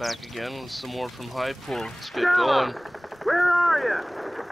back again with some more from Highpool. Let's get John, going. where are you?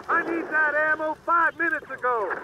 I need that ammo five minutes ago.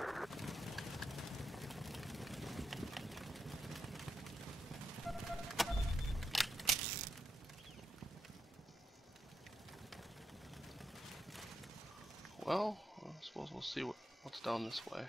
Well, I suppose we'll see what, what's down this way.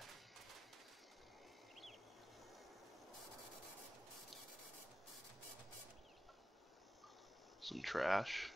Some trash.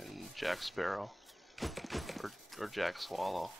And Jack Sparrow. Or, or Jack Swallow.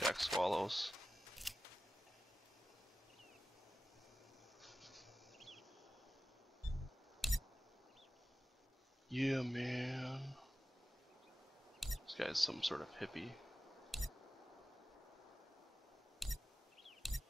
Jack Swallows. Yeah, man. This guy's some sort of hippie.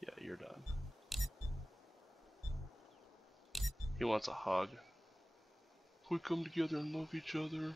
Yeah, you're done. He wants a hug. We come together and love each other.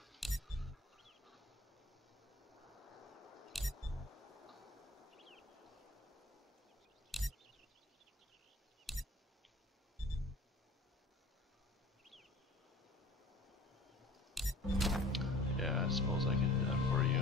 Yeah, I suppose I can do that for you.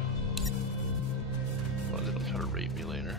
Well, they don't try rape me later.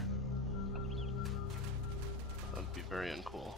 That'd be very uncool.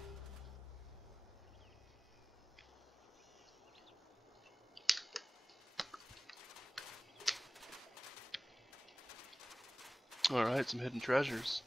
Alright, some hidden treasures.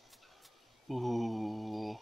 Ooh.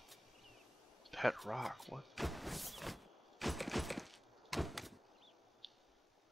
Pet rock, what?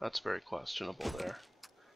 That's very questionable there.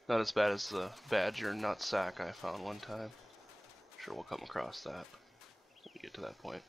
Not as bad as the badger nut sack I found one time. Sure we'll come across that when we get to that point.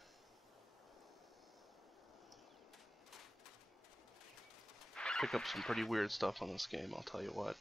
Pick up some pretty weird stuff on this game, I'll tell you what.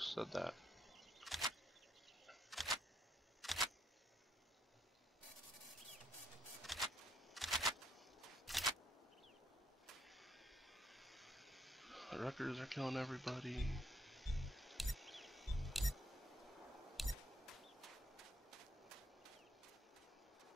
Said that? The Rutgers are killing everybody.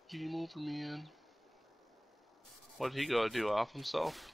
Game over, man. What did he go do off himself?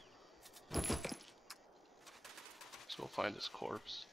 So we'll find his corpse.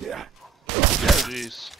Yeah. Jeez.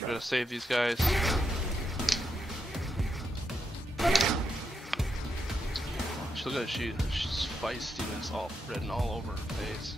Gotta save these guys. She look at she she's feisty it's all written all over her face.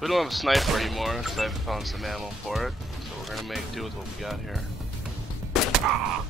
We don't have a sniper anymore because I've found some ammo for it, so we're gonna make do with what we got here.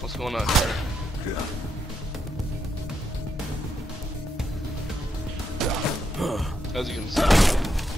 What's going on here? As you can see, I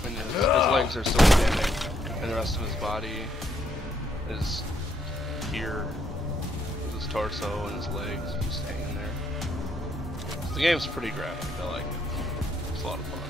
mean, his, his legs are still standing, and the rest of his body is here. With his torso and his legs just hanging there. The game's pretty graphic, I like it. It's a lot of fun.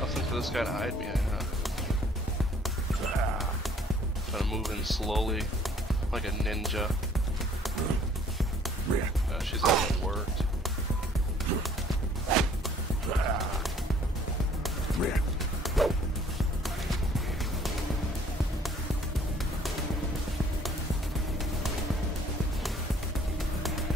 Nothing for this guy to hide behind, huh? Kind of moving slowly, like a ninja. Uh, she's got it worked.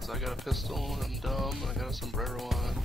Cause I got a pistol, and I'm dumb, I got a sombrero on.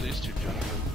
These two gentlemen.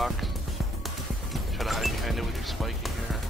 Try to hide behind it with your spiky hair.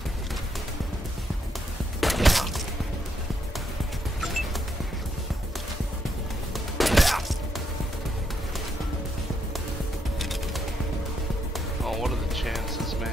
Oh, what are the chances, man?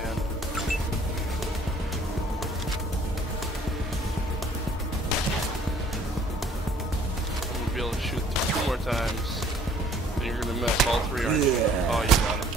I'm gonna be able to shoot two more times. And you're gonna miss all three, aren't you? Oh, you got it.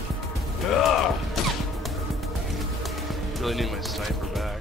Really need my sniper back.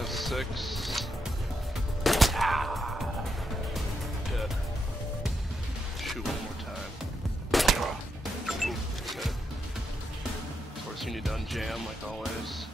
That's six. Dead. Shoot one more time. Of course, you need to unjam like always.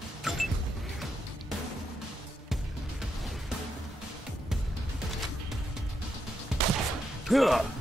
Everybody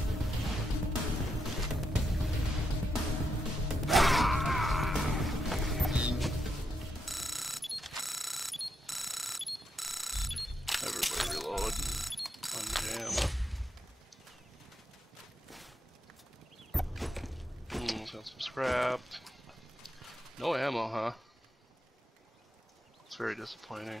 very disappointing.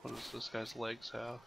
What does this guy's legs have?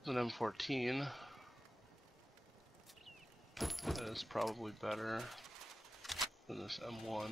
It's an M14. That is probably better than this M1.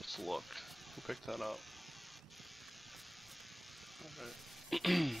Let's look. Who picked that up? Alright.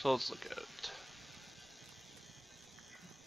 so let's look at it.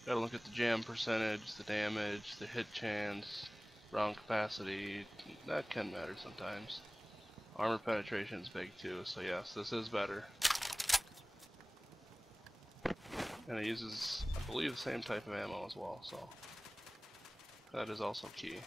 Gotta look at the jam percentage, the damage, the hit chance, round capacity. That can matter sometimes. Armor penetration is big too, so yes, this is better. And it uses, I believe, the same type of ammo as well, so that is also key.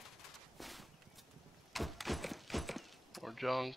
More junk.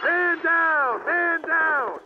Man down! Man down!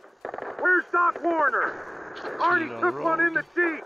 Where's Doc Warner? Arnie on took the one in the Jeep.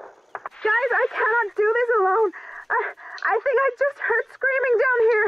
Guys, I cannot do this alone. I, I think I just heard screaming down here.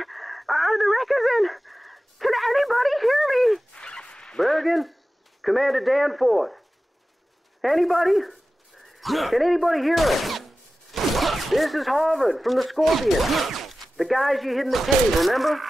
Are the wreckers in? Can anybody hear me? Bergen, Commander Danforth. Anybody? Can anybody hear us? This is Harvard from the Scorpion. The guys you hid in the cave, remember?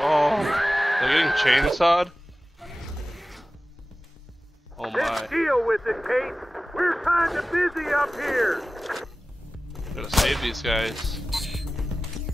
Oh, they're getting chainsawed? Oh my. Let's deal with it, Kate. We're kinda busy up here. Gotta save these guys.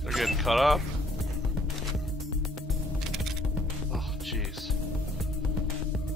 They're getting cut up. Oh, jeez.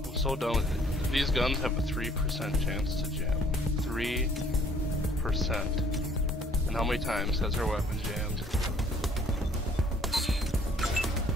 I'm so done with it. These guns have a 3% chance to jam. 3%. And how many times has her weapon jammed?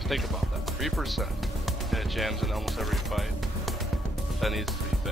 Think about that. 3%. And it jams in almost every fight. That needs be.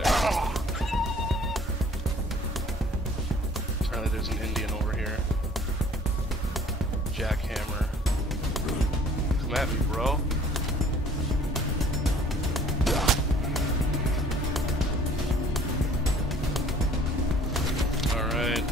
Apparently there's an Indian over here. Jackhammer. Come at me, bro. Alright.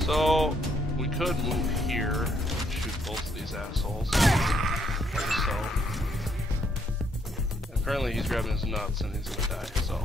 So, we could move here and shoot both of these assholes. Apparently he's grabbing his nuts and he's gonna die, so.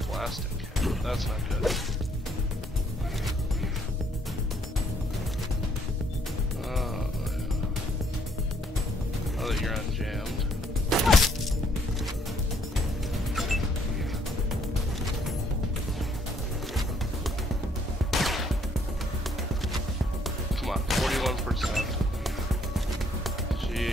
Plastic. That's not good. Oh, yeah. Now that you're unjammed.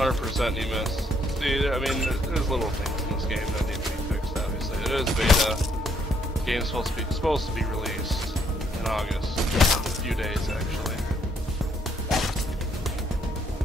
100% he missed. See, I mean, there's little things in this game that need to be fixed, obviously. It is beta. The game's supposed to be, supposed to be released in August. a few days, actually.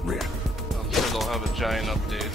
I'm sure they'll have a giant update.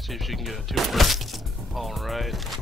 see if she can get a two Alright.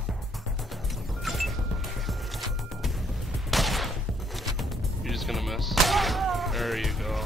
There you go.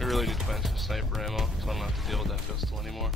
I really find some sniper ammo, so I don't have to deal with that pistol anymore.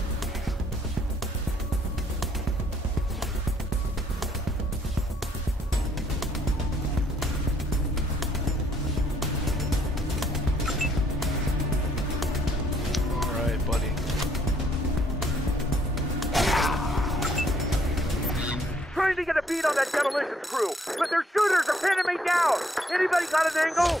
But their shooters are pinning me down. Anybody got an angle?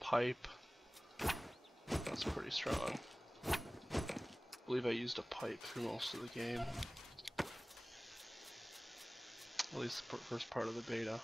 Pipe. That's pretty strong. I believe I used a pipe through most of the game. At least the first part of the beta.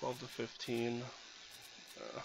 12 to 15. Uh,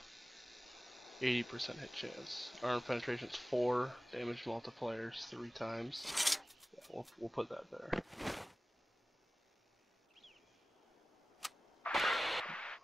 80% hit chance. Armor penetration is 4. Damage multipliers 3 times. Yeah, we'll, we'll put that there.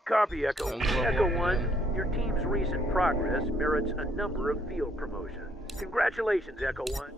Copy, Echo. Echo 1, your team's recent progress merits a number of field promotions. Congratulations, Echo 1.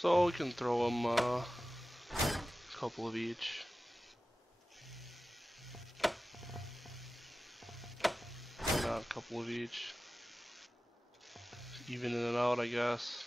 So we can throw them uh, couple of each. Not a couple of each. Evening it out, I guess.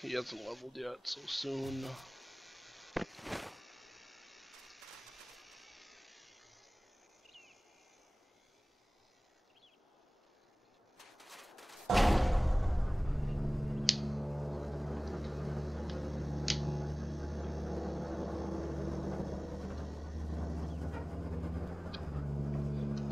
He hasn't leveled yet, so soon.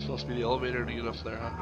This to be the elevator to get up there, huh?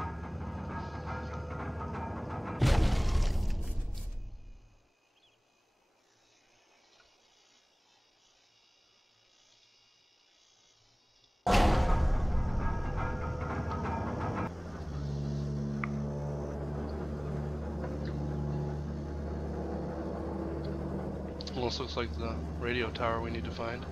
Almost looks like the radio tower we need to find.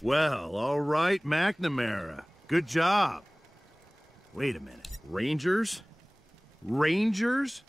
Well, all right, McNamara. Good job. Wait a minute. Rangers? Rangers?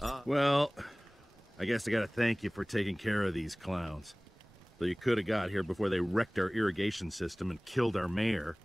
Uh, well, I guess I gotta thank you for taking care of these clowns. Though you could have got here before they wrecked our irrigation system and killed our mayor.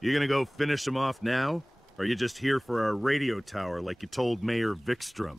You gonna go finish them off now? Or are you just here for our radio tower like you told Mayor Vikstrom?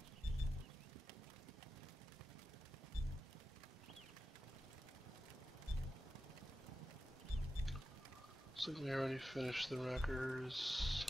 Looks like we already finished the wreckers.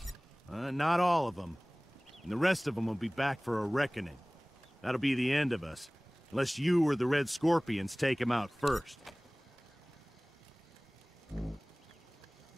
Uh, not all of them. And the rest of them will be back for a reckoning. That'll be the end of us. Unless you or the Red Scorpions take him out first.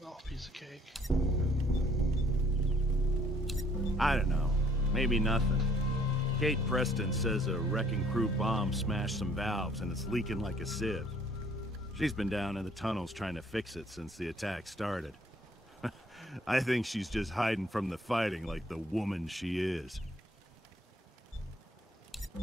Oh, piece of cake. I don't know. Maybe nothing. Kate Preston says a wrecking crew bomb smashed some valves and it's leaking like a sieve. She's been down in the tunnels trying to fix it since the attack started. I think she's just hiding from the fighting like the woman she is.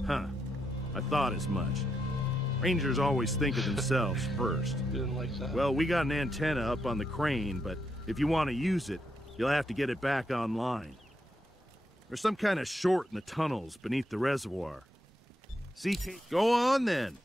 Huh. I thought as much. Rangers always think of themselves first. Didn't like that. Well, we got an antenna up on the crane, but if you want to use it, you'll have to get it back online. There's some kind of short in the tunnels beneath the reservoir. See? Go on then.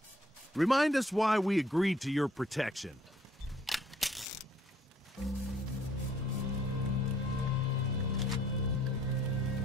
Remind us why we agreed to your protection.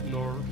North.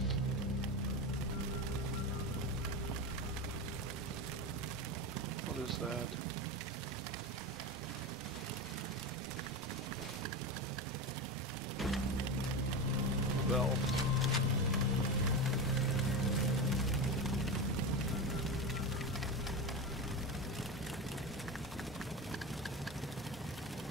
What is that?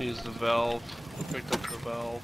Use the valve. Picked up the valve.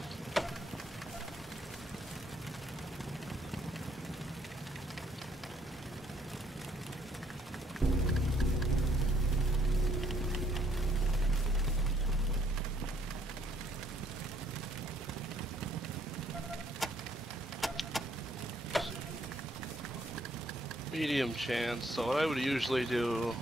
Medium chance. So what I would usually do,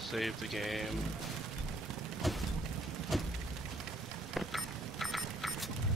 save the game.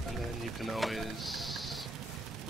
And then you can always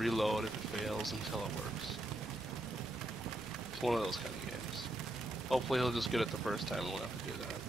reload if it fails until it works. It's one of those kind of games. Hopefully he'll just get it the first time and won't have to do that.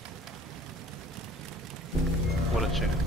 What a chance.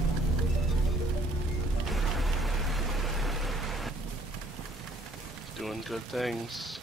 Doing good things.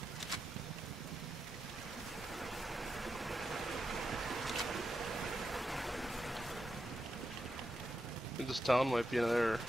This town might be another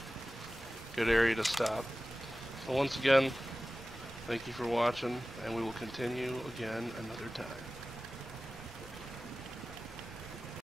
good area to stop. Once again, thank you for watching, and we will continue again another time.